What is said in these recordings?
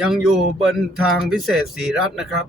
ยังอยู่บนทางพิเศษสีรัฐนะครับ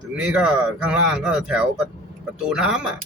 ถึงนี้ก็ข้างล่างก็แถวประประตูน้ำอะ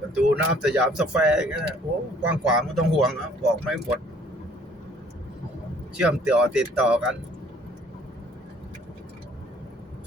ประตูน้ำสยามสแควร์อย่างเงี้ยโอ้กว้างขวางไม่ต้องห่วงครับบอกไม่หมด เชื่อมต่อติดต่อกัน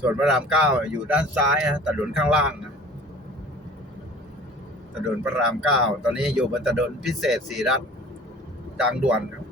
ส่วนพระรามเก้าอยู่ด้านซ้ายฮะถนนข้างล่างนะถนนพระรามเก้าตอนนี้อยู่บนถนนพิเศษสีรัฐทางด่วนครับ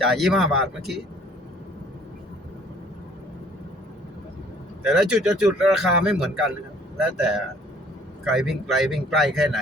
จ่ายยี่ห้าบาทเมื่อกี้แต่ละจุดจะจุดราคาไม่เหมือนกันนะครับแล้วแต่ใครวิ่งไกลวิ่งใกล้แค่ไหน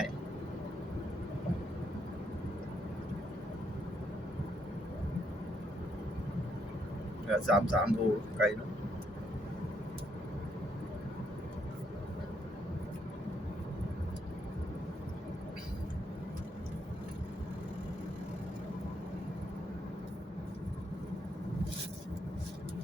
สามสามโลไกลเนอะ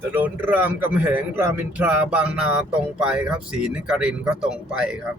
ถนนรามกำแหงรามอินทราบางนาตรงไปครับศรีนครินก็ตรงไปครับ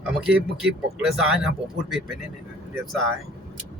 เอาเมื่อกี้เมื่อกี้ปกเลี้ยวซ้ายนะผมพูดผิดไปนิดนึงเลี้ยวซ้าย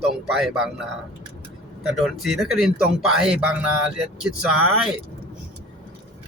ตรงไปบางนาถนนศรีนครินตรงไปบางนาเลี้ยวชิดซ้าย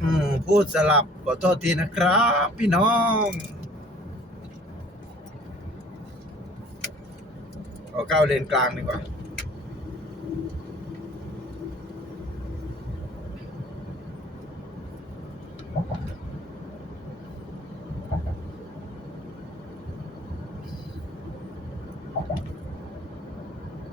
อืมพูดสลับขอโทษทีนะครับ พี่น้องเอาเข้าเลนกลางดีกว่า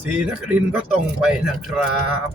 สีนครินก็ตรงไปนะครับ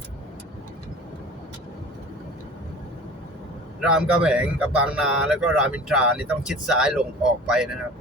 รามกำแหงกับบางนาแล้วก็รามอินทรานี่ต้องชิดซ้ายลงออกไปนะครับ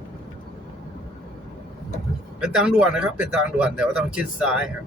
เป็นทางด่วนนะครับ เป็นทางด่วนแต่ว่าต้องชิดซ้ายครับ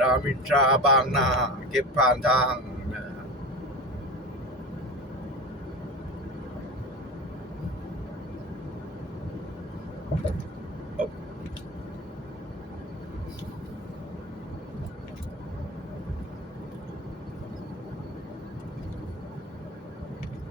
รามอินทราบางนา เก็บผ่านทางนะ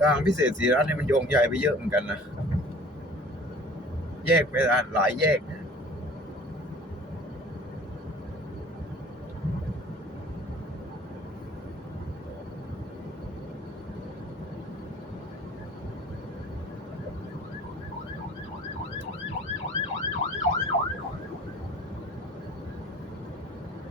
ทางพิเศษสีรัตน์นี่มันโยงใหญ่ไปเยอะเหมือนกันนะ แยกไปหลายแยกนะ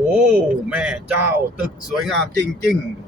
โอ้ แม่เจ้าตึกสวยงามจริง ๆ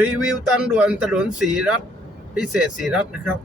รีวิวตั้งด่วนถนนสีรัฐพิเศษสีรัฐนะครับ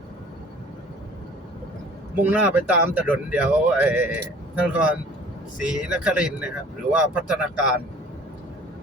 มุ่งหน้าไปตามถนนเดี๋ยวไอ้นครศรีนครินนะครับ หรือว่าพัฒนาการ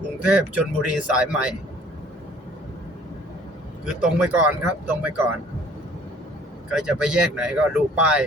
กรุงเทพชนบุรีสายใหม่ คือตรงไปก่อนครับ ตรงไปก่อนใครจะไปแยกไหนก็ดูป้าย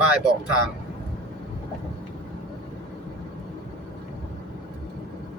ป้ายบอกทาง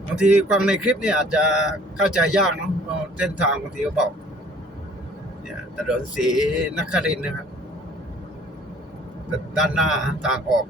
บางทีฟังในคลิปเนี่ยอาจจะเข้าใจยากเนาะ เส้นทางบางทีเขาบอก เนี่ยถนนสีนครินทร์นะครับ ด้านหน้าทางออก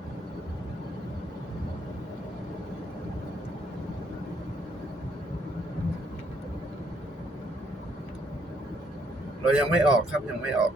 เรายังไม่ออกครับยังไม่ออก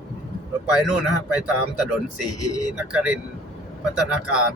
เราไปนู่นนะฮะไปตามถนนสีนครินพัฒนาการ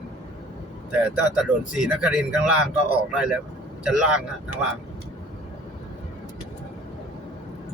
แต่ถ้าถนนสีนครินข้างล่างก็ออกได้แล้วจะล่างฮะข้างล่าง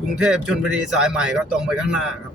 กรุงเทพชนบุรีสายใหม่ก็ตรงไปข้างหน้าครับ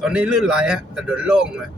ตอนนี้ลื่นไหลฮะแต่เดินโล่งเลย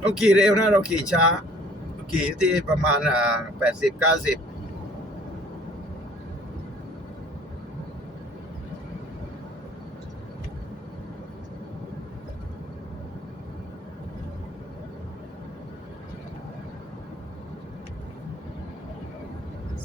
เราขี่เร็วนะ เราขี่ช้าเราขี่ที่ประมาณอ่าแปดสิบเก้าสิบ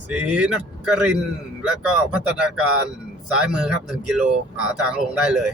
ศรีนครินแล้วก็พัฒนาการซ้ายมือครับหนึ่งกิโลหาทางลงได้เลย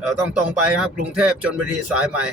เราต้องตรงไปครับกรุงเทพชนบุรีสายใหม่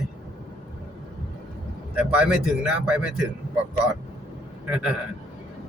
แต่ไปไม่ถึงนะ ไปไม่ถึงบอกก่อน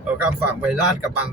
เราข้ามฝั่งไปลาดกระบัง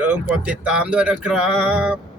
เริ่าลืมกดติดตามด้วยนะครับ